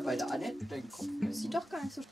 bei der Anne Kopf messen. Sieht doch gar nicht so.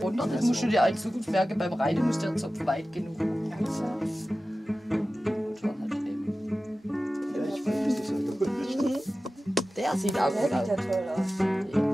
Runter, das musst du dir in Zukunft merken, beim Reiten muss der Zopf weit genug sein. Und dann halt. Der sieht auch gut aus.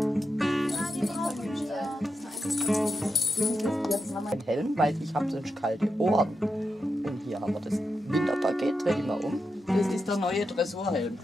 Jetzt haben wir einen Helm, weil ich habe sonst kalte Ohren. Und hier haben wir das Winterpaket, dreh die mal um. Das ist der neue Dressurhelm.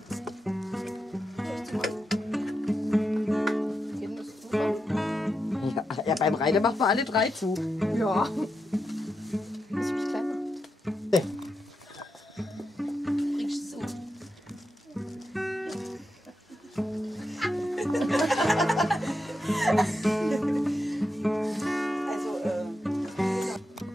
Ja, ja, beim Reiten macht man alle drei zu. Ja.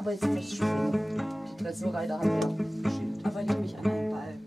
Aber jetzt nicht schwingen. Die Dressurreiter haben ja Schild. Aber leg mich an einen Ball.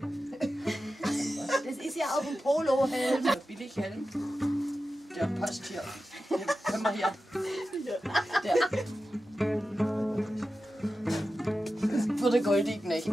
Das ist ja auch ein Polohelm. Der Billighelm. Der passt hier. Den können wir hier. Der. Für den Goldiknecht.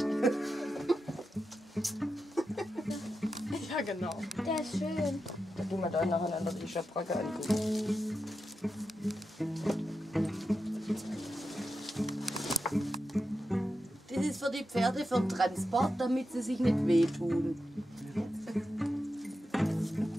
Ja, genau. Der ist schön. Da tun wir da nacheinander die Schabracke angucken. Das Pferde für Transport, damit sie sich nicht wehtun.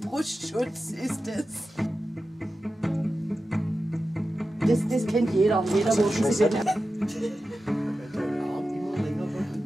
Brustschutz ist es. Das, das kennt jeder. Jeder, wo sie den der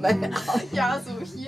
Arm. Ja, so hier.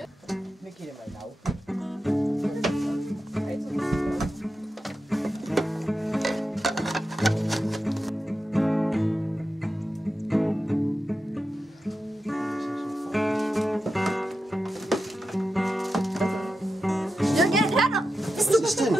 Was ist denn?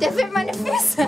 Der will meine Füße!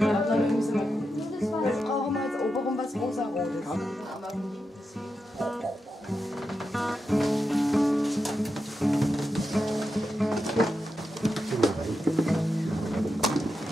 Ja, dann müssen wir gucken. Jetzt brauchen wir jetzt obenrum was rosa-rotes.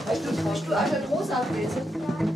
Weißt du, brauchst du rosa gewesen?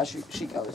Auch schick, aus.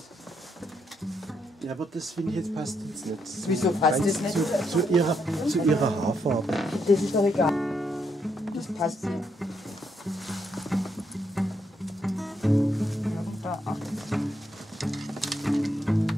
Ja, aber das finde ich jetzt passt jetzt nicht. Wieso passt das nicht? Zu, zu, ihrer, zu ihrer Haarfarbe. Das ist doch egal. Das passt. Ach.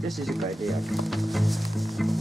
Das ist eine geile Jacke.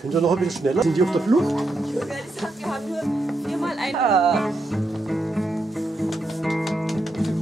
Könnt ihr noch ein bisschen schneller? Sind die auf der Flucht? Ich sag, wir haben nur viermal ein.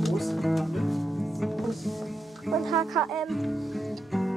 Groß. Und HKM.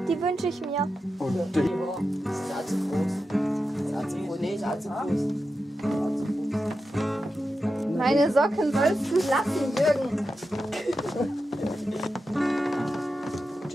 Die wünsche ich mir. Und der, Das ist auch zu groß. Das ist auch zu groß. Nee, ist auch zu groß. Ist auch zu groß. Meine Socken sollst du lassen, Jürgen.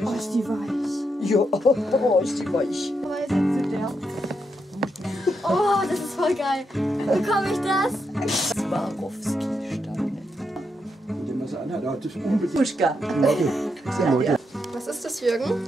Oh, ist die weich. Ja, oh, ist die weich. Der. Oh, das ist voll geil. Bekomme ich das? Swarovski-Steine. indem man sie anhat, ja, das ist unbedingt Puschka. ein Model. Was ist das, Jürgen?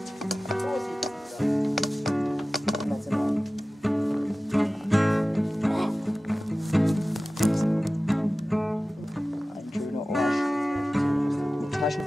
Ein schöner Arsch. Mit Taschen.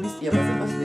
Wisst ihr, was ich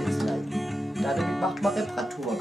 Nein. Damit macht man Reparatur.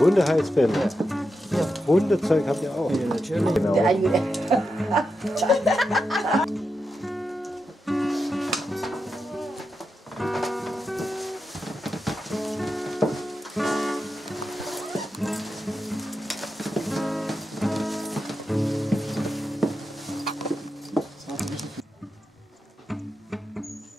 Hundehalsbänder. Ja. Hundezeug habt ihr auch. Ja, natürlich. Genau.